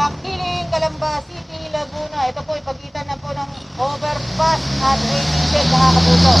Makiling, Calamba City, Laguna. Ito po, ipagitan na po ng overpass at waiting shed mga kapuso.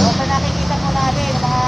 So, sa nakikita po natin, mga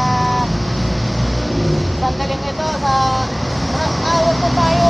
sandaling ito sa rush hour po tayo.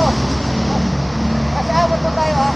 Rush hour po tayo ha.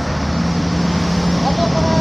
Ito mga,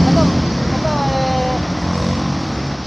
ito, ito eh,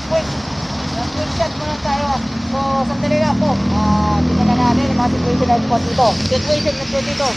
quick, quick shot muna tayo. So, sandali lang po. Ah, tingnan na natin po dito. Situation na po dito.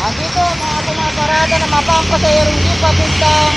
Ah, dito, mga pumaparada na mapampasayarong jeep papuntang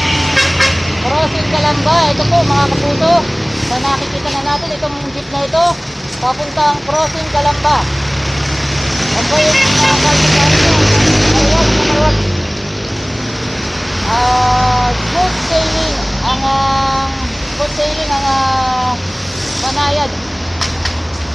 crossing Kalamba. Ito po, mga kapuso. So, nakikita na natin itong jeep na ito papuntang crossing Kalamba. Ito yung mga maluwag. Ah, good sailing ang ah, good sailing ang ah, Manayad.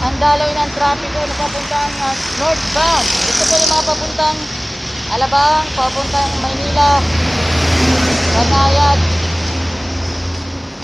Ang daloy ng trapiko na papuntang ah, northbound. Ito po yung mga papuntang Alabang, papuntang Maynila, Manayad,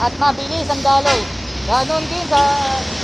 at mabilis ang daloy. Ganon din sa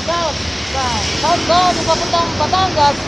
south, sa southbound yung papuntang Batangas,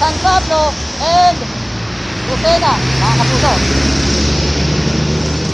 San Pablo, and Lucena, mga kapuso.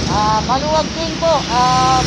Ah, maluwag din po. Ah,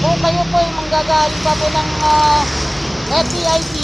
kung kayo po ay manggagaling pa po ng ah, FPIP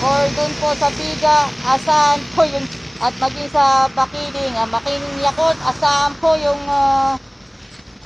or doon po sa Biga, asahan po yung at maging sa Bakiling, ah, Makiling Yakot, asahan po yung ah,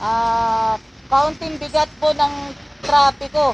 ah, counting bigat po ng trapiko.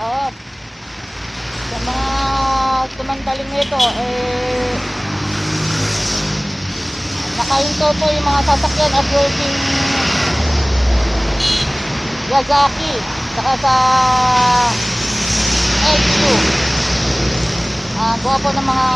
Oo. sa mga tumandaling nito, eh, nakahinto po yung mga sasakyan at working Yazaki saka sa LQ ah gawa po ng mga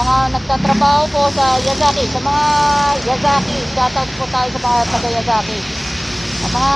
mga nagtatrabaho po sa Yazaki. Sa mga Yazaki shoutout po tayo sa mga taga Yazaki. Ang mga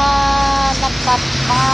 nagtat mga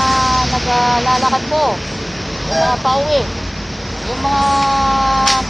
naglalakad po mga pauwi. Yung mga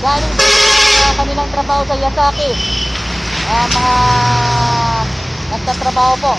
galing sa kanilang trabaho sa Yazaki. Ah mga nagtatrabaho po.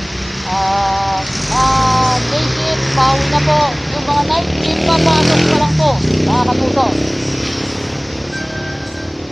Ah, ah, day shift, bawi na po. Mga night shift, papasok pa lang po. Mga kapuso.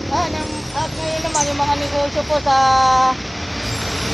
Ah, nang, at ngayon naman, yung mga negosyo po sa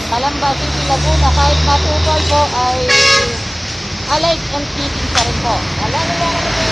Calamba City, Laguna, kahit matugal po, ay alive and keeping pa rin po. Lalo lang naman po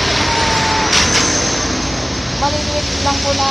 maliliit lang po na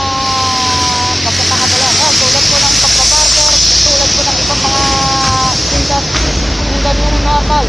pagkakagalan. Oh, tulad po ng pagbabarber, tulad po ng ibang mga tindan yung normal.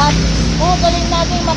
At magaling natin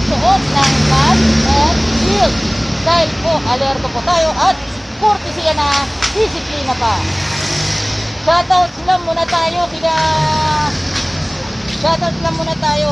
magsuot ng mask and shield. Dahil po, alerto po tayo at kurtisiya na disiplina pa. Shoutout lang muna tayo kina... Shoutout lang muna tayo.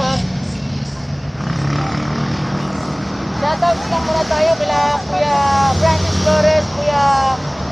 Shoutout lang muna tayo kila Kuya Francis Flores, Kuya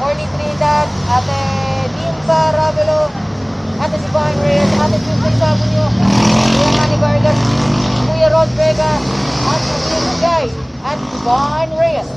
Orly Trinidad, Ate Nimpa Ravelo, Ate Divine Reyes, Ate Tuesday Sabunyo, Kuya Manny Vargas, Rod Vega, at Kuya Guy, at Divine Reyes.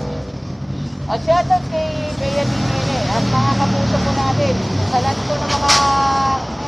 At shoutout kay Kuya Dinene at mga kapuso po natin sa lahat po ng mga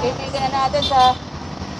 kaibigan na natin sa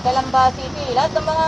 Calamba City. Lahat ng mga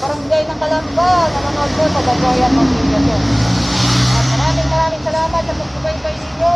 barangay ng Calamba na nanonood po sa Gagoyan Montilla po. At maraming maraming salamat sa pagsubaybay ninyo.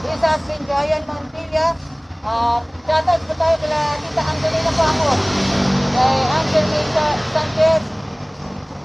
This has been Joyan Montilla. At shoutout po tayo kila Tita Angelina ako. Kay Angel Mesa Sanchez.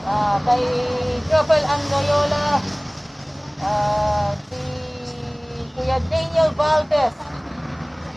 ah, kay Jopel Andoyola. ah, si Kuya Daniel Valdez.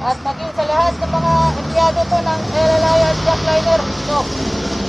At maging sa lahat ng mga empleyado po ng LLI at Jackliner. So,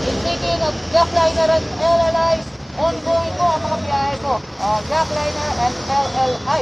speaking of Jackliner and LLI, ongoing po ang mga biyahe ko. Uh, Jackliner and LLI.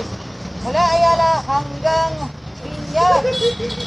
Mula Ayala hanggang Pinya.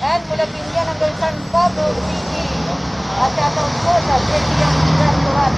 And mula Pinya hanggang San Pablo City. At shoutout po sa Brilliant Restaurant.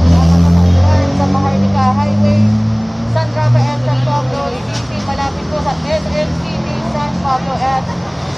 Ang nakatagpuan sa Maharlika Highway, San Rafael, San Pablo City. Malapit po sa SNCT San Pablo. At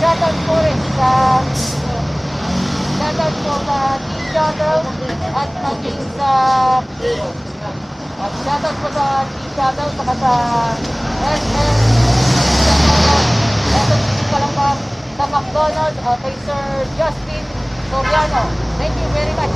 shoutout po rin sa shoutout po sa Team Shoutout at maging sa at shoutout po sa Team Shoutout saka sa SM SNCT pa lang ba sa McDonald's uh, kay Sir Justin Soriano. Thank you very much.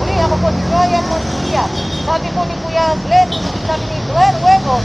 Uli, ako po si Florian Montia. Sabi po ni Kuya Glenn, sabi ni Glenn Huevo,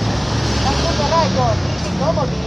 ng Kuya Radyo, TTW,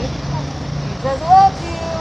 Jesus loves you.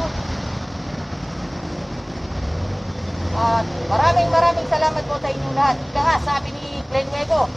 At maraming maraming salamat po sa inyo lahat. Ika nga, sabi ni Glenn Huevo,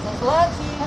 Jesus loves you.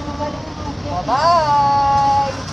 Bye-bye.